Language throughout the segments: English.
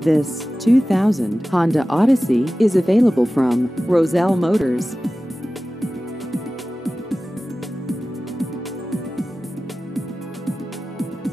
This 2000 Honda Odyssey is available from Roselle Motors.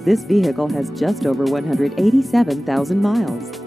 This vehicle has just over 187,000 miles.